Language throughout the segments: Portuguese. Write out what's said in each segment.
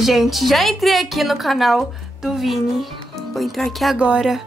Gente, já entrei aqui no canal do Vini. Vou entrar aqui agora.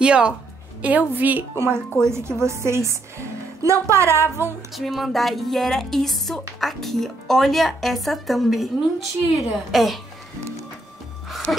E ó, eu vi uma coisa que vocês não paravam de me mandar e era isso aqui. Olha essa thumb. Mentira. É.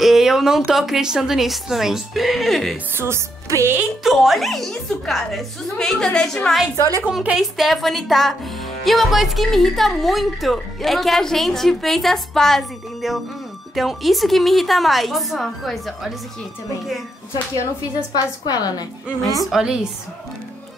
Eu não tô acreditando nisso também. Suspeito. Suspeito? Olha isso, cara. Suspeita até demais. Olha como que a Stephanie tá. E uma coisa que me irrita muito é não que a gente fez as pazes, entendeu? Hum. Então, isso que me irrita mais. Posso falar uma coisa? Olha isso aqui também. O quê? Só que eu não fiz as pazes com ela, né? Uhum. Mas olha isso.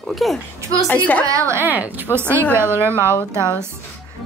O quê? Tipo, eu sigo ela. É, tipo, eu sigo Aham. ela normal e tal.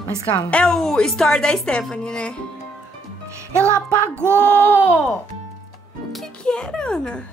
Mas calma. É o story da Stephanie, né? Ela apagou! O que que era, Ana?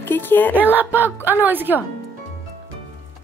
O que que era? Ela apagou. Ah, não, esse aqui, ó.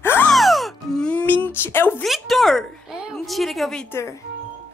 Mentira. É o Vitor! É, o Mentira que é o Vitor.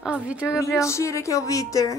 Ó, Vitor Gabriel. Mentira que é o Vitor.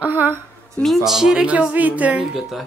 Aham. Mentira que é o Vitor. Tá?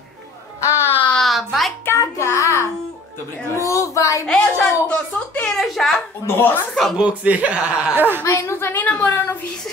Ah, vai cagar! Tô brincando. Mu, vai, Mu! É, eu já tô solteira já. Nossa, acabou que você. Mas não tô nem namorando o Vitor.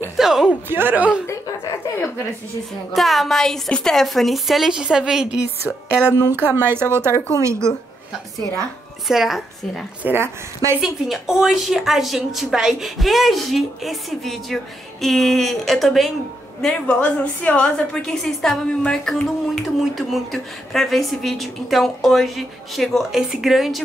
Então, piorou. Até eu quero assistir esse negócio. Tá, mas Stephanie, se a Letícia ver isso, ela nunca mais vai voltar comigo. Tá, Será? Será? Será? Será? Mas enfim, hoje a gente vai reagir esse vídeo e eu tô bem nervosa, ansiosa, porque vocês estavam me marcando muito, muito, muito pra ver esse vídeo. Então hoje chegou esse grande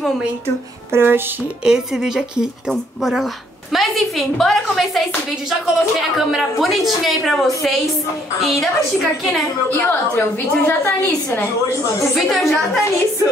momento pra eu assistir esse vídeo aqui. Então, bora lá. Mas enfim, bora começar esse vídeo. Já coloquei a câmera bonitinha aí pra vocês. E dá pra esticar aqui, né? E outra, o Vitor já tá nisso, né? O Victor já tá nisso.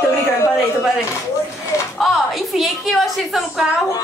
Tô brincando, parei, tô parei. Ó, enfim, é que eu achei eles no carro,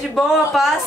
de boa, paz,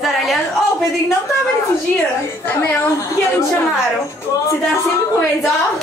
zaralhando. Ó, o Pedrinho não tava nesse dia. É mesmo. Por que não te chamaram? Você tá sempre com eles, ó.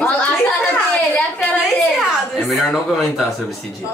Olha lá a cara dele, a cara dele. É melhor não comentar sobre esse dia.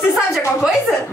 Você sabe de alguma coisa?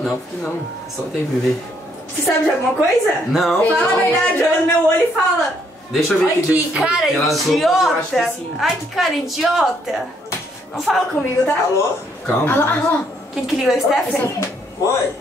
Não, porque não. Só tem que ver. Você sabe de alguma coisa? Não, Fala a não. verdade, olha no meu olho e fala. Deixa eu ver Ai, que que cara idiota. Ai, que cara idiota. Não fala comigo, tá? Alô? Calma. Lá, olha lá. Quem que ligou? A Stephanie? Oi?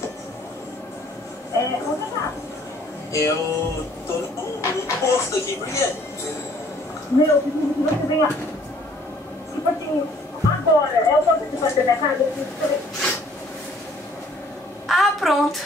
Eu tô num posto aqui, por quê? Meu, você venha. Tipo assim, agora. É o que você fazer minha casa? Eu preciso que você pronto.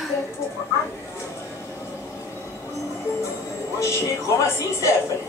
Oxi, como assim, Stephanie?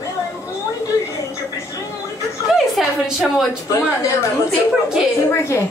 Meu, é muito, gente. Eu preciso muito. Por que a Stephanie chamou? Tipo, mano, não tem Tem porquê. por quê?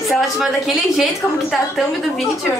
Se ela tiver daquele jeito, como que tá a thumb do vídeo.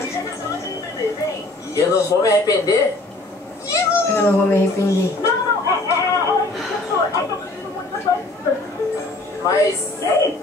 Eu não vou me arrepender? Eu não vou me arrepender. Não, não, é, é, é, tipo, é. Mas. E?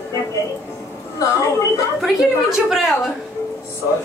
Não. Por que ele mentiu pra ela? Só.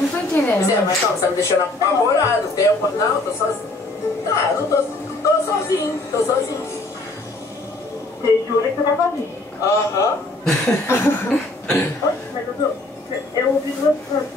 Não tô entendendo. Mas calma, você tá me deixando apavorado. Tem alguma. Não, tô sozinho. Ah, não tô, tô sozinho. Tô sozinho. Você jura que você tá sozinho? Aham. Oxe, mas eu tô... Eu ouvi duas coisas.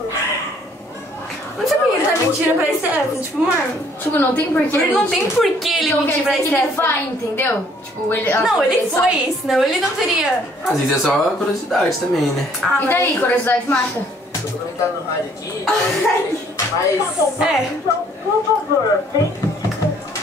Não sei por que ele tá mentindo pra Stephanie. Tipo, mano, Tipo, não tem porquê. ele não tem por que ele Então mentir quer pra que ele vai, entendeu? Tipo, ele... Não, ele foi, senão ele não teria. Às vezes é só curiosidade também, né? Ah, E daí, curiosidade mata. Eu tô comentando no rádio aqui. Mas. É. Então, por favor, vem.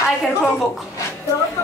Ai, quero comer um pouco.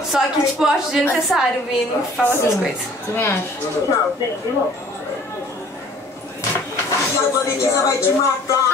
Só que, tipo, eu acho desnecessário, Vini, falar essas coisas. Também acho. Tchau, vem. E a Letícia vai te matar.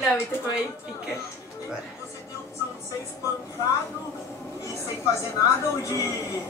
Não, Vitor foi pica. Você tem a opção de ser espancado e sem fazer nada ou de.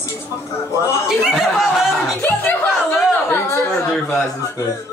O que que tá falando? O que que tá falando? Tem que ser maduro falar essas coisas.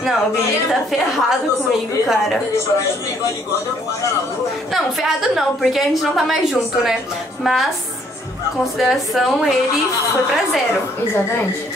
Não, o Vini ele tá ferrado comigo, cara. Não, ferrado não, porque a gente não tá mais junto, né? Mas, consideração, ele foi pra zero. Exatamente.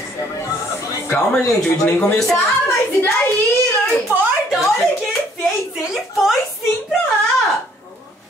Calma, gente, o vídeo nem começou. Tá, mas e daí? Não importa, olha o que ele fez. Ele foi sim pra lá.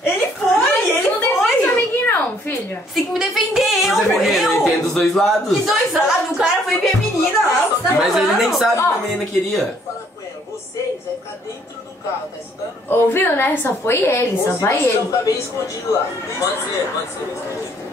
Ele foi, ele não defende seu foi. amiguinho não, filho. Você tem que me defender, eu, Defendendo, eu. ele tem dos dois lados. Que dois lados, o cara foi ver a menina lá. você tá Mas ele nem sabe o que a menina queria. Fala com ela, vocês vai ficar dentro do carro, tá escutando? Ouviu, né? Só foi ele, só Ou vai ele. ficar bem escondido lá. Pode ser, pode ser.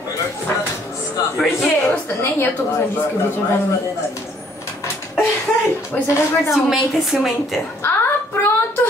Melhor que Por quê? Nossa, nem eu tô gostando disso que o Victor tá no meio. Pois vai cortar um. Ciumenta, ciumenta. Ah, pronto!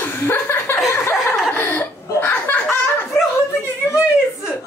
Ah, pronto, o que, que foi isso?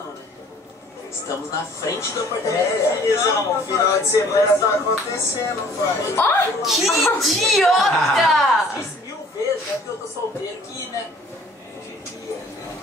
Estamos na frente do apartamento Lisão. O final de semana tá acontecendo, pai. Ó! Que idiota! Fiz mil vezes, é porque eu tô solteiro aqui, né?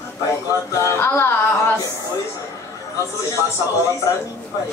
Rapaz, contar. Olha lá. Depois, você passa a bola pra mim, pai.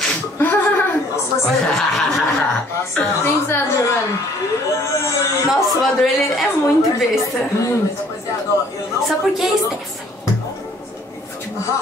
Nossa, o Ador, ele é muito besta. Rapaziada, ó, eu não Só porque é Stephanie.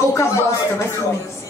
Pouca bosta, vai sumir.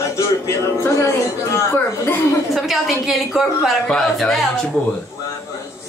Ador, pelo amor Só que ela tem aquele corpo dela. Só porque ela tem aquele corpo maravilhoso Pai, aquela é dela. gente boa.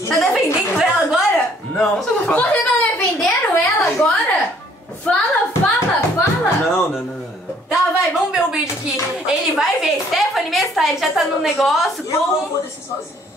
Tá defendendo ela agora? Não, você não fala. Você tá defendendo ela agora? Fala, fala, fala! Não, não, não, não. Tá, vai, vamos ver o vídeo aqui. Ele vai ver. Stephanie mesmo, tá? Ele já tá no negócio. Eu não vou descer sozinho.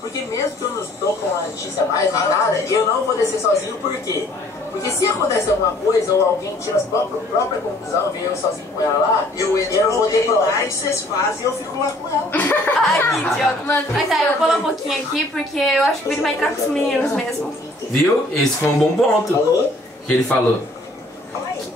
Porque mesmo que eu não estou com a notícia mais nada, eu não vou descer sozinho, por quê? Porque se acontece alguma coisa ou alguém tira a própria, própria conclusão, vem eu sozinho com ela lá, eu, eu não vou ter problema. Aí vocês fazem e eu fico lá com ela. Ai, que idiota. Mano, mas tá, eu vou um pouquinho aqui porque eu acho que o vídeo vai entrar com os meninos mesmo. Viu? Esse foi um bom ponto. Alô? Que ele falou.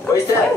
Oi, Té.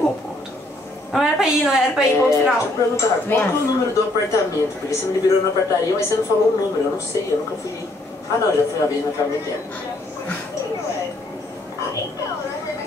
Não era pra ir, não era pra ir, ponto Deixa eu final. perguntar, qual que é o número do apartamento? Porque você me liberou na portaria, mas você não falou o número, eu não sei, eu nunca fui. Ah não, já fui uma vez na casa do tempo.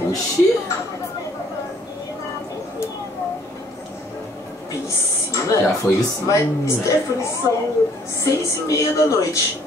Oxi. Piscina? Já foi isso. Mas, Stephanie, são seis e meia da noite.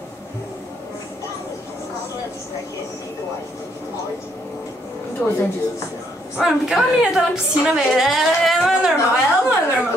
Mano, porque aquela menina tá na piscina, velho. Ela, ela não é normal. Ela não é Tá normal.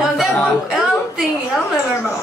Ela, não- ela não tem. Ela não é normal.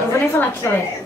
Não vou nem falar que ela é.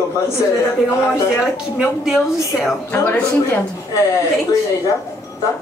Tomando Você tá pegando um monte dela que, meu Deus do céu. Agora eu te entendo. É, Entende? tô indo aí já? Tá?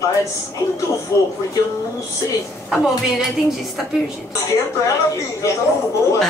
Mas como que eu vou? Porque eu não sei. Tá bom, Vini, já entendi. Você tá perdido. Esquento ela, filho. Eu tô boa.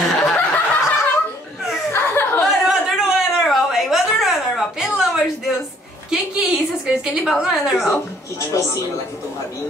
Mano, o Ador não é normal, velho. O Ador não é normal. Pelo amor de Deus. Que que é isso? As coisas que ele fala não é normal. Que tipo assim.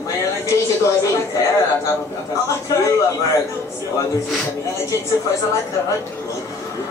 Mas ela Quem que é do Rabinho? É, ela tava ela tava com frio agora. O adolescente também. Ela tinha que você faz a lacrada.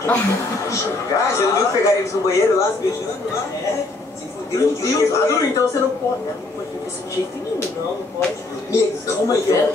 Ah, você não viu pegar eles no banheiro lá, se beijando lá? É. Se fudeu. Meu Deus, então você não pode. Não pode desse jeito nenhum. Não, não pode. Calma aí. É.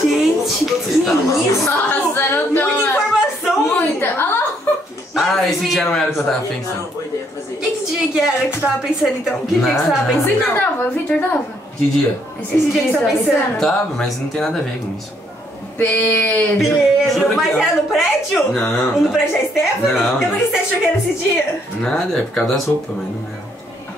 Gente, que isso? Nossa, não tô. Muita informação. Muita. Olha lá. Ah, esse dia não era o que eu tava pensando. boa ideia fazer Que, que dia que era que você tava pensando então? Que dia que você tava Nada. O Victor pensando? dava, o Victor dava. Que dia? Esse dia que você tá pensando? Tava, mas não tem nada a ver com isso. Pedro. Pedro, que mas era no prédio? Não, Um no prédio da Stephanie? Não, Então por que você achou que era esse dia? Nada, é por causa das roupas, mas não era.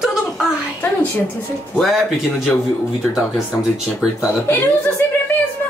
Todo Ai. Tá mentindo, tenho certeza. Ué, porque no dia o Vi- o Victor tava com essa camisetinha apertada. Ele usa sempre a mesma.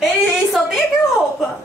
Ele, ele só tem aquela roupa.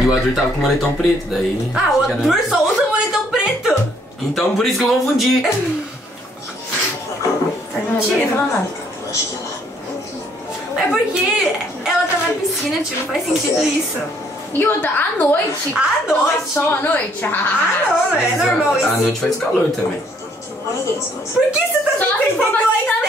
E o Adur tava com moletom preto, daí. Ah, o que era- Arthur só usa moletom preto. Então por isso que eu confundi. Tá Não vou mentira? falar nada. É porque piscina, tipo, não faz sentido isso. E outra, à noite. À noite? Só à noite? Ah, não, não é normal isso. À noite faz calor também. Por que você tá Só defendendo a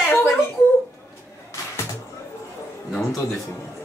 fogo no Stephanie? cu. Não tô defendendo.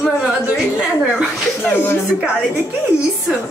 Mano, a dor não é normal. Que que é isso, cara? Que que é isso? Eu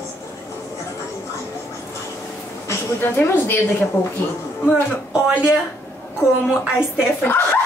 tô cortando até meus dedos daqui a pouquinho. Mano, olha como a Stephanie...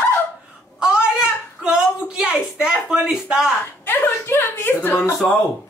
que a Stephanie está! Eu não tinha Tá visto! tomando sol?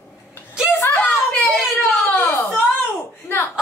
Que sol, Pedro! Que sol! Não,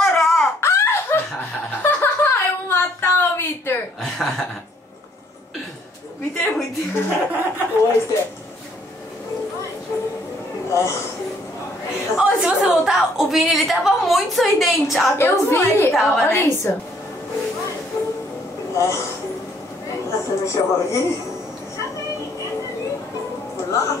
lá?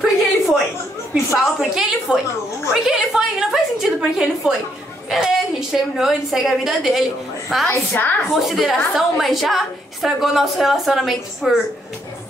Por que ele foi? Me fala por que ele foi. Por que ele foi? Não faz sentido por que ele foi. Beleza, a gente terminou, ele segue a vida dele. Mas, Mas já? consideração, mas já estragou nosso relacionamento por...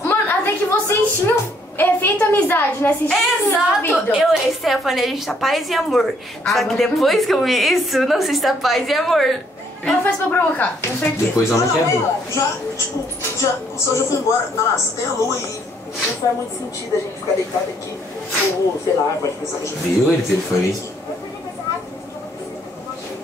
Mano, até que vocês tinham é, feito amizade, né? Vocês Exato! Eu e Stephanie, a gente tá paz e amor. Só que depois que eu vi isso, não se está paz e amor. Ela faz pra provocar, tenho certeza. Depois homem que é bom. Já, tipo, já, o sol já foi embora. Você tem a lua e não faz muito sentido a gente ficar deitado aqui. Ou, sei lá, pode pensar que a gente... Viu? Ele teve foi isso.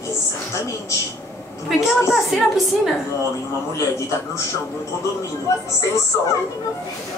Exatamente. Por que ela tá assim na piscina? Um homem e uma mulher deitados no chão num condomínio, sem sol.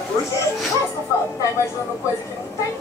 Por quê? Tá imaginando coisa que não tem?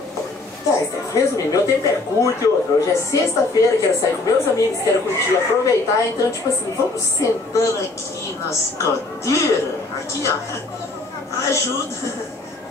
Tá, Steph, resumindo, meu tempo é curto e outro. Hoje é sexta-feira, quero sair com meus amigos, quero curtir, aproveitar. Então, tipo assim, vamos sentando aqui nas cadeiras. Aqui, ó. Ajuda.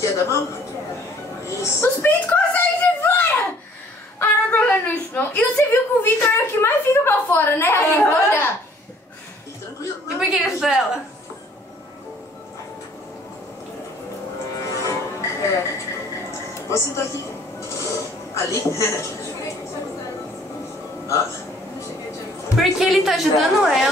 Quer dar mão? Isso. Os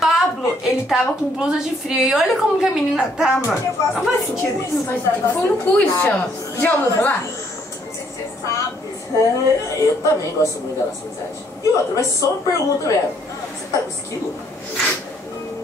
Pablo, ele tava com blusa de frio. E olha como que a menina tá, mano. Não faz sentido isso. Não faz sentido. Fogo no cu isso chama. Já ouviu falar? Você sabe. É, eu também gosto muito da nossa amizade. E outra, mas só uma pergunta mesmo. Você tá com esquilo?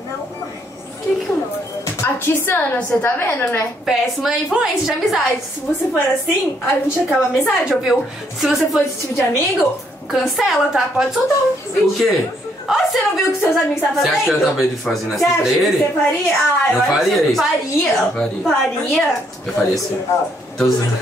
Não mais. Que que eu... Atiçando, você tá vendo, né? Péssima influência de amizade. Se você for assim, a gente acaba a amizade, ouviu? Se você for esse tipo de amigo, cancela, tá? Pode soltar um vídeo. O quê? Você não viu o que seus amigos estavam Você fazendo? acha que eu tava ele fazendo Você assim acha pra que ele? você faria? Ah, eu Não que faria você isso. faria. Não faria. Faria. Eu faria assim. Ah, Tô zoando.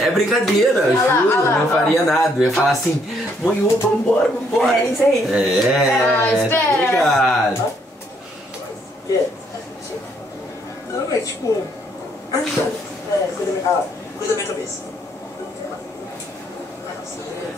É brincadeira, eu lá, juro. olha lá, não lá. faria nada. Eu ia falar assim, mãe, ô, vambora, vambora. É isso aí. É, Ah, espera. tá ligado. que? Não, é tipo. Ah, é, ah, cuida da minha cabeça.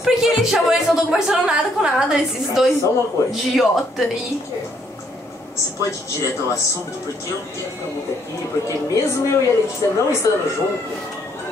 Porque ele chamou, eles não estão conversando nada com nada, esses dois Só uma coisa. idiota aí. Você pode ir direto ao assunto, porque eu não tenho que ficar muito aqui, porque mesmo eu e a Letícia não estando juntos,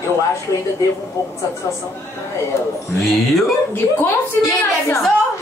eu acho que eu ainda devo um pouco de satisfação pra ela. Viu? De E ele consideração. avisou?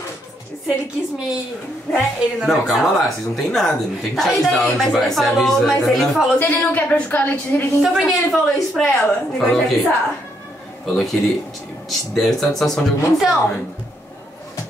Se ele quis me. Né? Ele não, Não, me calma lá, vocês não tem nada, não tem que te Tá, e avisar daí? onde Mas vai. ele falou, avisa, mas tá ele vendo? falou Se ele não quer prejudicar a Letícia, ele tem Então por que ele falou isso pra ela? Ele vai Falou te o quê? avisar. Falou que ele te- deve satisfação de alguma Então. forma.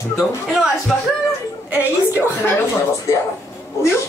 Então, Eu não acho bacana. É isso que eu Você não viu o acho. negócio dela? Viu?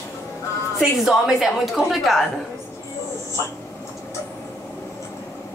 Seis homens é muito complicado.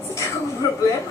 Você tá com algum problema?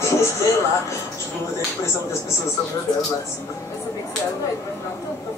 Sei lá, tipo, eu tenho a impressão que as pessoas estão me olhando lá assim. Eu sabia que você era doido, mas não tô.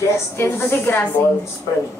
Gestos Tenta fazer graça, hein? simbólicos pra mim,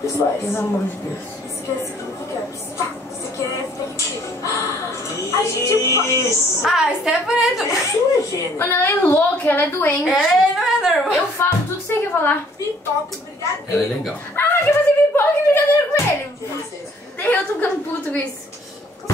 pessoais. Pelo amor de Deus. Isso quer significar. Você aqui? A gente Isso! Ah, a Stephanie é do... Sua gênio. Mano, ela é louca, ela é doente. É, não é normal. Eu falo tudo que você quer falar. pipoca e brigadeiro. ela é legal. Ah, quer fazer pipoca e brincadeira com ele. Daí eu tô ficando puto com isso.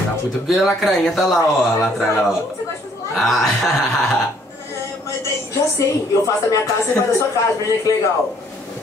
Tá puta porque a lacrainha tá lá, ó, lá atrás, lá, ó. Você gosta de? Ah, É, mas daí. Já sei, eu faço a minha casa, você faz a sua casa, imagina que legal.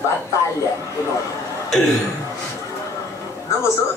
Batalha, o nome. Não gostou?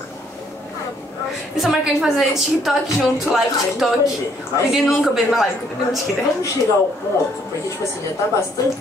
Eles estão marcando de fazer TikTok junto, live TikTok. Ele nunca fez uma live com o Pedro Mesquita. Vamos chegar ao ponto, porque tipo assim, já tá bastante.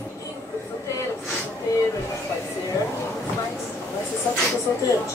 Solteiro, solteiro, a gente pode ser mas. Mas você sabe que eu tô solteiro.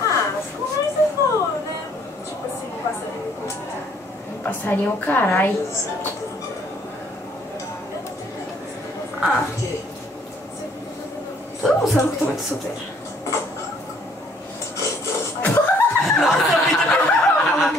Ah, as conversas boas, né? Tipo assim, passarinho com. Passarinho é o caralho. Ah, Que? todo mundo sabe que eu tô muito solteira. Nossa,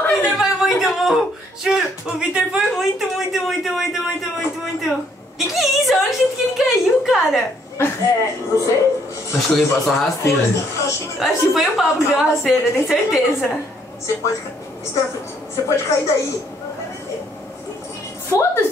o Vitor foi muito bom. Juro, o Vitor foi muito, muito, muito, muito, muito, muito, muito. Que que é isso? Olha o jeito que ele caiu, cara. É, não sei. acho que alguém passou uma rasteira. acho que foi o Pablo que deu uma rasteira, tenho certeza. você pode. Stephanie, você pode cair daí.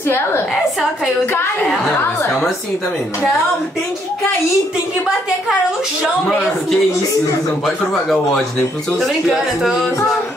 Foda-se ela. É, se ela caiu, Cai, ela. Não, mas calma assim também. Não, Não, tem que cair, tem que bater a cara no chão Mano, mesmo. que isso? Você não pode propagar o ódio nem pros seus Tô brincando, eu tô filhos. zoando.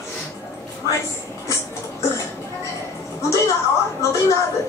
Mas. Não tem nada, ó, não tem nada.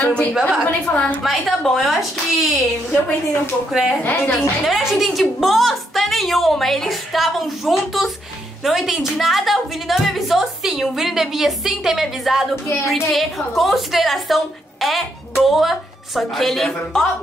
Foi não muito eu não vou nem falar. Mas tá bom, eu acho que deu pra entender um pouco, né? É, Não entendi- né? Eu entendi bosta nenhuma. Eles estavam juntos, não entendi nada. O Vini não me avisou, sim. O Vini devia sim ter me avisado, Que é, porque falou. consideração é boa. Só que ele, ó,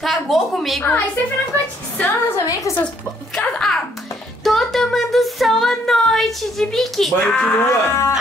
cagou comigo. Ah, você foi na competição também com essas... Ah, tô tomando sol à noite de biquíni. Banho de lua. Ah,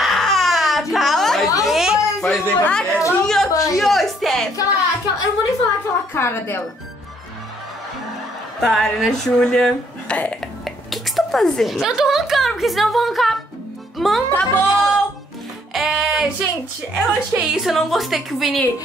cala Faz aqui. bem, faz bem pra Aqui, pele. aqui, ó, Steph. Aquela, aquela, eu não vou nem falar aquela cara dela. Para, né, Júlia? É, O que, que você tá fazendo? Eu tô arrancando, porque senão eu vou arrancar mão Tá bom! É, gente, eu acho que é isso. Eu não gostei que o Vini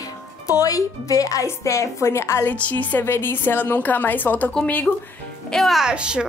foi ver a Stephanie, a Letícia, a Verícia, ela nunca mais volta comigo. Eu acho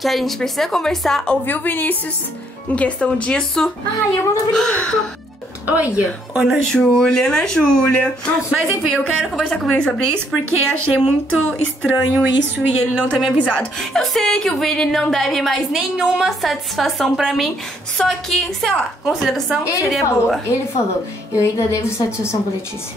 que a gente precisa conversar, ouvir o Vinícius em questão disso. Ai, eu mando abrir. Olha. Ana Júlia, Ana Júlia. Mas enfim, eu quero conversar com o Vini sobre isso porque achei muito estranho isso e ele não ter me avisado. Eu sei que o Vini não deve mais nenhuma satisfação pra mim, só que, sei lá, consideração Ele seria falou, boa. ele falou, eu ainda devo satisfação pra Letícia.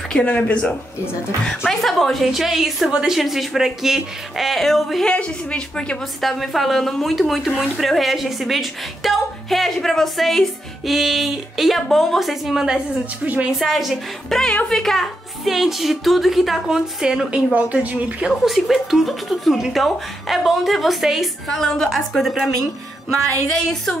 Porque não me avisou. Exatamente. Mas tá bom, gente, é isso. Eu vou deixando esse vídeo por aqui. É, eu reagi esse vídeo porque você tava me falando muito, muito, muito pra eu reagir esse vídeo. Então, reagi pra vocês. E, e é bom vocês me mandarem esse tipo de mensagem pra eu ficar ciente de tudo que tá acontecendo em volta de mim. Porque eu não consigo ver tudo, tudo, tudo. Então, é bom ter vocês falando as coisas pra mim. Mas é isso,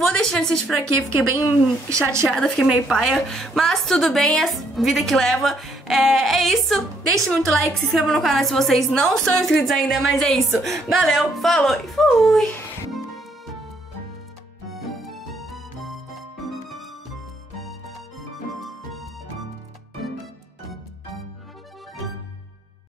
vou deixando esse vídeo por aqui. Fiquei bem chateada, fiquei meio paia. Mas tudo bem, é a vida que leva. É, é isso, deixe muito like, se inscreva no canal se vocês não são inscritos ainda. Mas é isso, valeu, falou e fui!